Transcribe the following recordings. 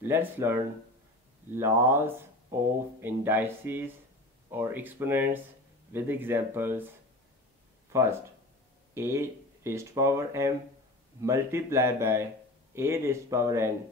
let's learn laws of indices or exponents with examples. First a raised to power m multiplied by a raised power n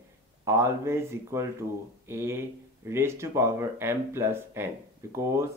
always equal to a raised to power m plus n because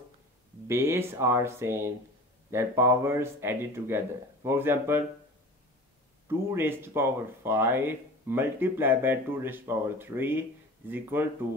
base are same that powers added together. For example 2 raised to power 5 multiplied by 2 raised to power 3 is equal to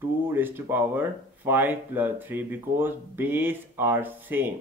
2 raised to power 5 plus 3 because base are same.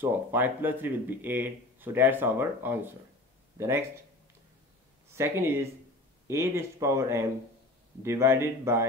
So 5 plus 3 will be 8. So that's our answer. The next second is a raised to power m divided by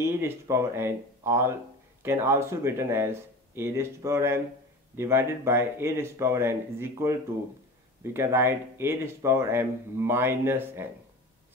a raised to power n all can also be written as a raised to power m divided by a raised to power n is equal to we can write a raised to power m minus n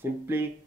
simply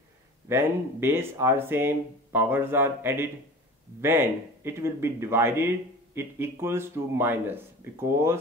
when base are same powers are added. When it will be divided it equals to minus because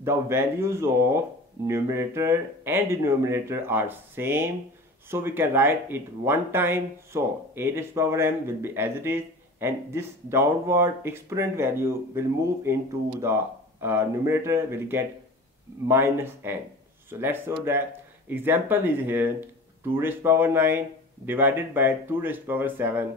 the values of numerator and denominator are same. So we can write it one time. So a raised to the power m will be as it is and this downward exponent value will move into the uh, numerator. Will get minus n. So let's show that example is here 2 raised power 9 divided by 2 raised power 7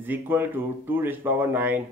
is equal to 2 raised power 9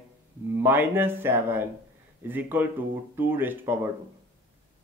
minus 7 is equal to 2 raised power 2.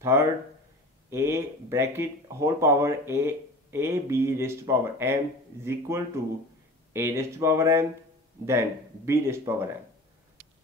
Third, a bracket whole power a a b raised to power m is equal to a raised to power m then b raised to power m.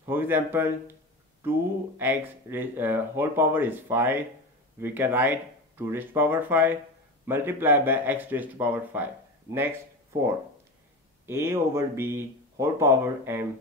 For example, 2x uh, whole power is 5. We can write 2 raised to power 5 multiplied by x raised to power 5. Next 4. a over b whole power m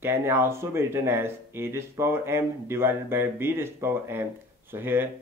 can also be written as a raised to power m divided by b raised to power m. So here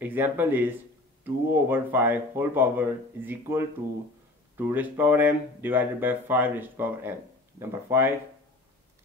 example is 2 over 5 whole power is equal to 2 raised to power m divided by 5 raised to power m. Number 5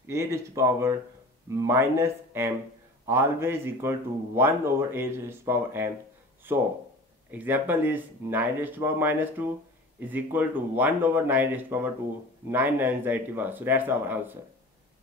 a raised to power minus m always equal to 1 over a raised to power m. So Example is 9 raised to power minus 2 is equal to 1 over 9 raised to power 2. 9 9 is 81. So that's our answer.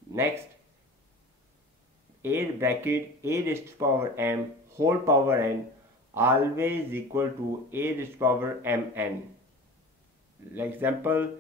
Next, a bracket a raised to power m whole power n always equal to a raised to power mn. Example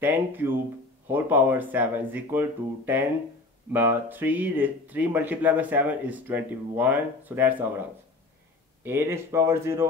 10 cube whole power 7 is equal to 10 uh, 3 3 multiplied by 7 is 21 so that's our answer a raised to power 0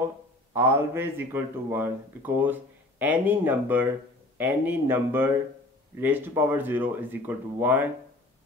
always equal to 1 because any number any number raised to power 0 is equal to 1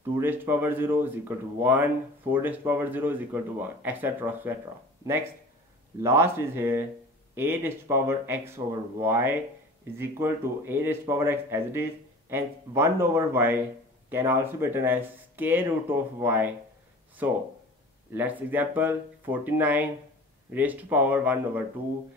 2 raised to power 0 is equal to 1 4 raised to power 0 is equal to 1 etc etc next last is here a raised to power x over y is equal to a raised to power x as it is and 1 over y can also be written as square root of y. So let's example 49 raised to power 1 over 2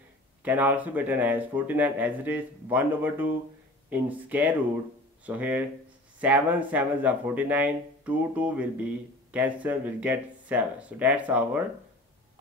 can also be written as 49 as it is 1 over 2 in square root. So here 7 7s are 49 2 2 will be cancelled, will get 7 so that's our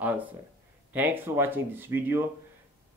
answer. Thanks for watching this video.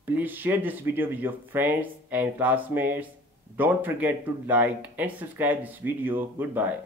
Please share this video with your friends and classmates. Don't forget to like and subscribe this video. Goodbye